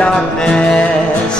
darkness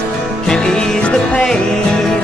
can ease the pain.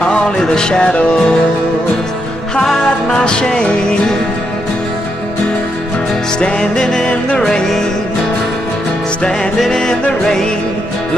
Only the shadows hide my shame. Standing in the rain, standing in the rain.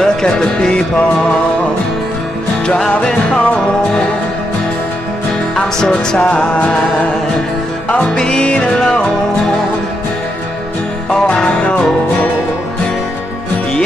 Look at the people driving home. I'm so tired of being alone. Oh, I know,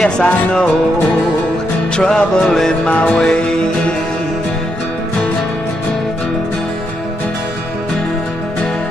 yes, I know, trouble in my way.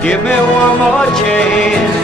Give me one more chance,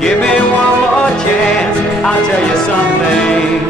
give me one more chance. I'll tell you something,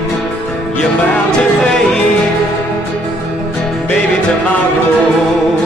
you're bound to think. Baby, tomorrow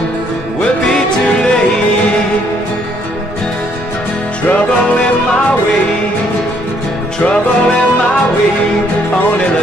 will be too late. Trouble in my way, trouble in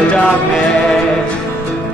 darkness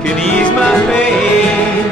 can ease my pain.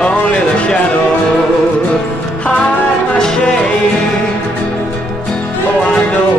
Only the shadows hide my shame. Oh, I know,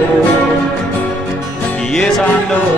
yes, I know,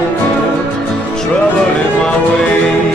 trouble in my way.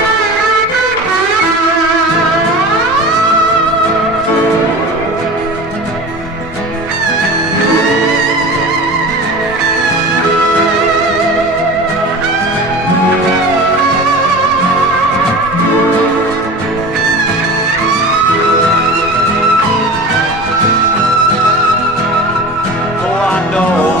know,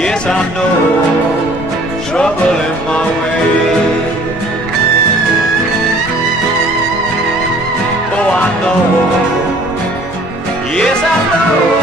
yes I know, trouble in my way. Oh I know, yes I know.